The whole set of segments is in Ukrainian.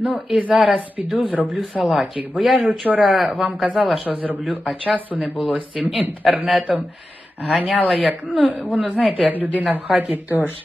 Ну і зараз піду зроблю салатик, бо я ж вчора вам казала, що зроблю, а часу не було з цим інтернетом. Ганяла як, ну, воно, знаєте, як людина в хаті, тож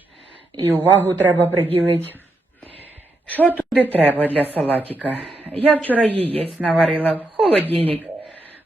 і увагу треба приділити. Що туди треба для салатика? Я вчора яєць наварила, в холодильник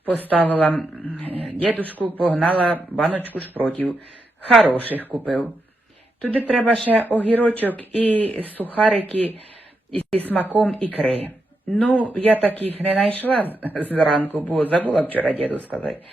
поставила. Дідушку погнала баночку шпротів. Хороших купив. Туди треба ще огірочок і сухарики із смаком ікри. Ну, я таких не знайшла зранку, бо забула вчора діду сказати.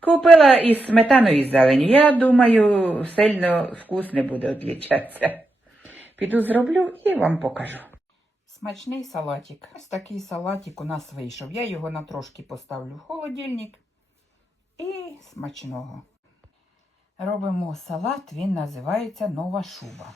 Купила із сметаною і зеленю. Я думаю, сильно вкус не буде відлічатися. Піду зроблю і вам покажу. Смачний салатик. Ось такий салатик у нас вийшов. Я його на трошки поставлю в холодильник. І смачного. Робимо салат, він називається нова шуба.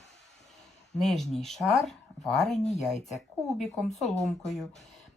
Нижній шар, варені яйця кубіком, соломкою.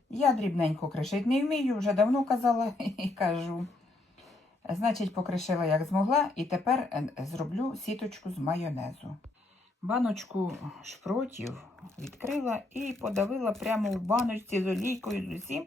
Я дрібненько кришити не вмію, вже давно казала і кажу. Значить, покришила як змогла, і тепер е, зроблю сіточку з майонезу. Баночку шпротів відкрила і подавила прямо в баночці з олійкою з усім.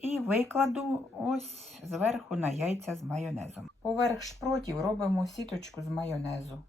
І викладу ось зверху на яйця з майонезом. Поверх шпротів робимо сіточку з майонезу.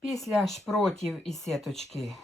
Після шпротів і сіточки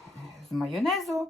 з майонезу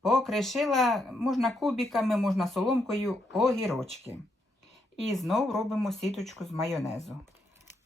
покришила, можна кубиками, можна соломкою огірочки. І знову робимо сіточку з майонезу.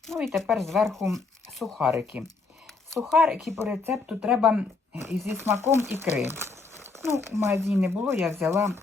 Ну і тепер зверху сухарики. Сухарики по рецепту треба зі смаком ікри. Ну, в магазині не було, я взяла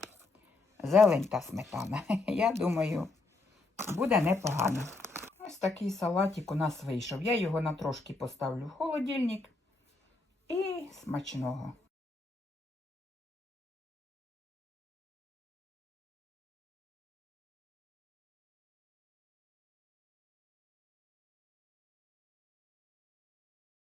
зелень та сметана. Я думаю, буде непогано. Такий салатик у нас вийшов. Я його на трошки поставлю в холодильник. І смачного.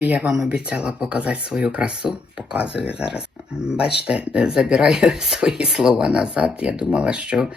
Я вам обіцяла показати свою красу, показую зараз. Бачите, забираю свої слова назад. Я думала, що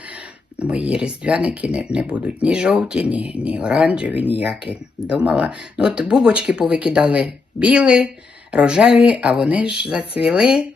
мої різдвяники не, не будуть ні жовті, ні, ні оранжеві, ніякі. Думала, ну от бубочки повикидали білі, рожеві, а вони ж зацвіли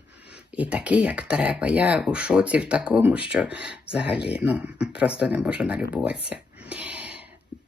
і такі, як треба. Я у шоці в такому, що взагалі ну, просто не можу налюбуватися.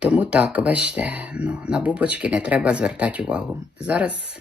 Тому так, бачите, ну, на бубочки не треба звертати увагу. Зараз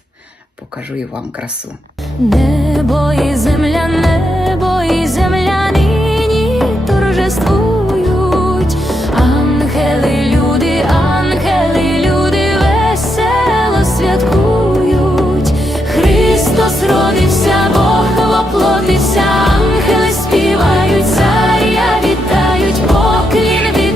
покажу і вам красу. Небо і земля, небо і земля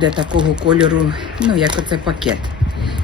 буде такого кольору, ну, як оце пакет.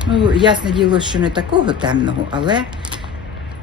Ну, ясне діло, що не такого темного, але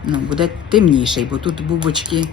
ну, буде темніший, бо тут бубочки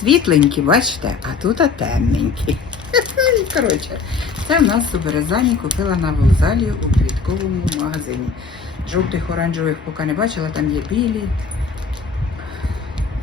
світленькі, бачите, а тут а темненькі. Коротше, це в нас у Березані купила на вокзалі у квітковому магазині. Жовтих, оранжевих поки не бачила, там є білі.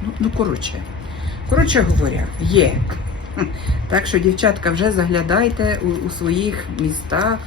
Ну, ну коротше. Коротше говоря, є Так що, дівчатка, вже заглядайте у, у своїх містах,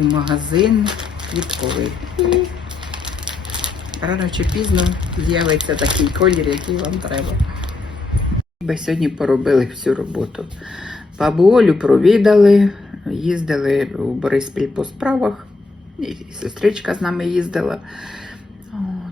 у магазин квітковий. Рано чи пізно з'явиться такий колір, який вам треба. Ми сьогодні поробили всю роботу. Бабу провідали, їздили у Бориспіль по справах, і сестричка з нами їздила.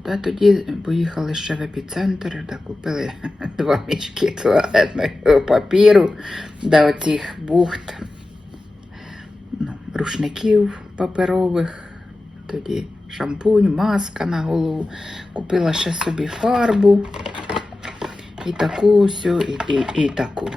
От, а тоді поїхали ще в епіцентр та купили два мішки туалетного папіру до оцих бухт, ну, рушників паперових, тоді шампунь, маска на голову. Купила ще собі фарбу. І таку всю, і, і, і таку.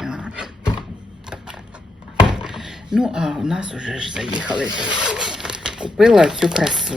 От. Ну, а у нас уже ж заїхали. Купила цю красу.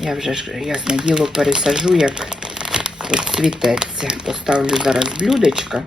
Я вже ж ясне діло пересажу, як цвітеться. Поставлю зараз блюдечко.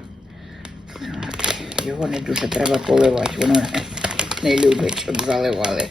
Його не дуже треба поливати, воно не любить, щоб заливали.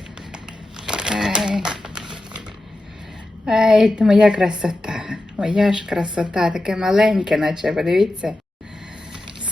Ай, ти моя красота. Моя ж красота, таке маленьке, наче, подивіться.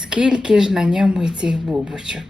Скільки ж на ньому цих бубочок.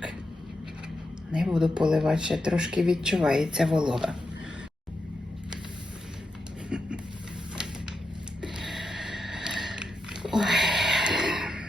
Не буду поливати, ще трошки відчувається волога. Ой.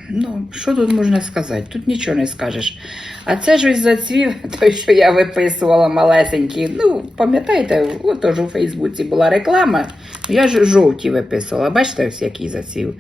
Ну, що тут можна сказати? Тут нічого не скажеш. А це ж ось зацвів той, що я виписувала малесенький. Ну, пам'ятаєте, отож у Фейсбуці була реклама. Я ж жовті виписувала. Бачите, ось який зацвів.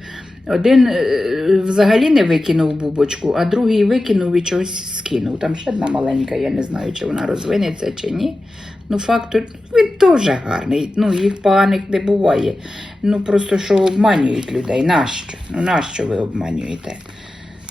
Один е, взагалі не викинув бубочку, а другий викинув і чогось скинув. Там ще одна маленька, я не знаю, чи вона розвинеться чи ні. Ну, факт, він теж гарний. Ну, їх поганих не буває. Ну, просто що обманюють людей. Нащо? Ну, нащо ви обманюєте?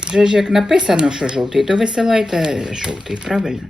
Вже ж як написано, що жовтий, то висилайте жовтий, правильно?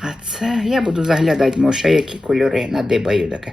А це я буду заглядати, може, які кольори надибаю таке.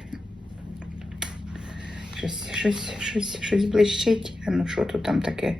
Щось, щось, щось, щось блищить. А ну що тут там таке?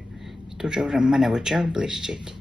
Тут вже в мене в очах блищить.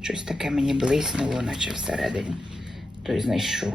Щось таке мені блиснуло, наче всередині. Той знайшов.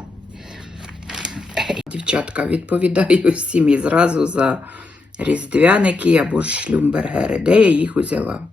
Дівчатка, відповідаю всім і зразу за різдвяники або шлюмбергери. Де я їх узяла?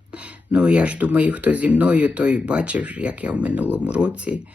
Ну, я ж думаю, хто зі мною, той бачив, як я в минулому році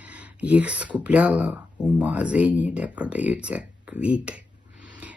їх скупляла у магазині, де продаються квіти.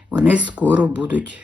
Вони скоро будуть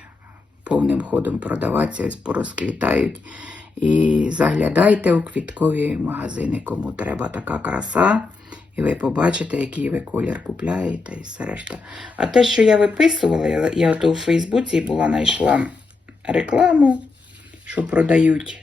повним ходом продаватися, порозквітають. І заглядайте у квіткові магазини, кому треба така краса. І ви побачите, який ви колір купляєте і все решта. А те, що я виписувала, я, я то у Фейсбуці була знайшла рекламу, що продають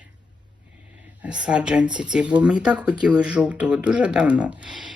саджанці ці, бо мені так хотілося жовтого дуже давно.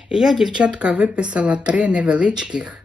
І я, дівчатка, виписала три невеличких.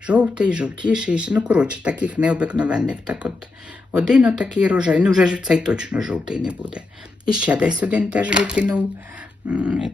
Жовтий, жовтіший, ну, коротше, таких необикновенних. Так от, один отакий рожевий, ну вже цей точно жовтий не буде. І ще десь один теж викинув,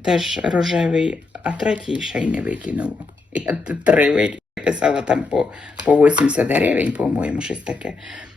теж рожевий, а третій ще й не викинув. Я три виписала там по, по 80 гривень, по-моєму, щось таке.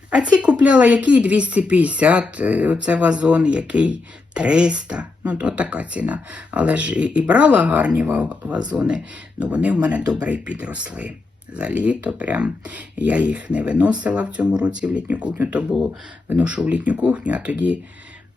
А ці купляла який 250, е, оце вазон, який 300. Ну, то така ціна. Але ж і, і брала гарні вазони, ну вони в мене добре й підросли. За літо прям я їх не виносила в цьому році в літню кухню, то було виношу в літню кухню, а тоді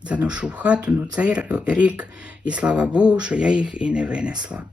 заношу в хату. Ну, цей рік, і слава Богу, що я їх і не винесла.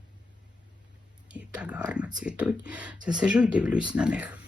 І так гарно цвітуть. Це сижу і дивлюсь на них.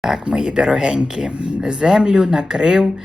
Так, мої дорогенькі, землю накрив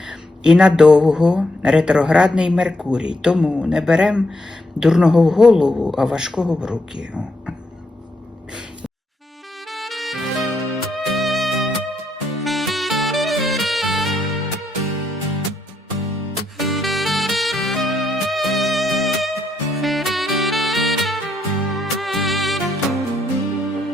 і надовго ретроградний Меркурій. Тому не берем дурного в голову, а важкого в руки.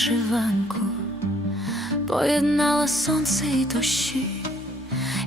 Вишиванку, поєднала сонце і дощі,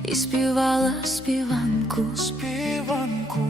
і співала співанку, співанку,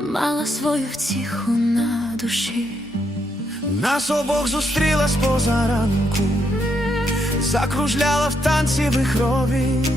мала свою втіху на душі. нас обох зустріла з позаранку, закружляла в танці вихрові,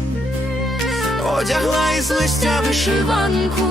одягла із листя Вишиванку.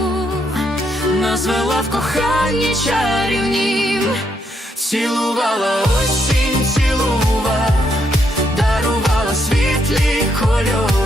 Назвела в коханні чарівнім. цілувала осінь, світлі кольори,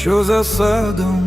що за садом,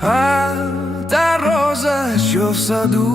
а та роза, що в саду.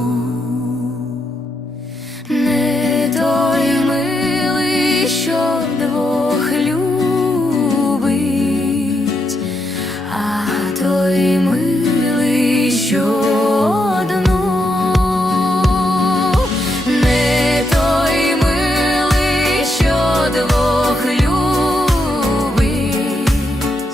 Не той милий, що двох любить,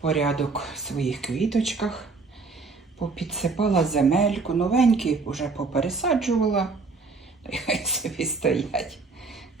порядок в своїх квіточках. Попідсипала земельку, новенькі вже попересаджувала. Хай собі стоять.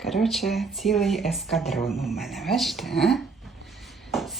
Коротше, цілий ескадрон у мене, бачите, а?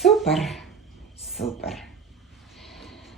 Супер, супер.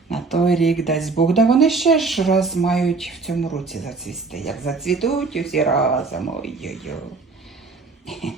На той рік дасть Бог, да вони ще ж раз мають в цьому році зацвісти. Як зацвітуть усі разом. Ой-ой-ой.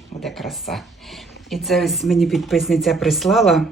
Буде краса. І це ось мені підписниця прислала.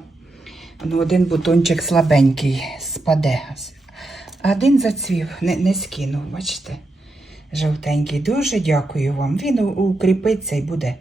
Ну, один бутончик слабенький спаде. Один зацвів, не, не скинув, бачите? Жовтенький. Дуже дякую вам. Він укріпиться і буде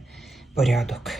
порядок.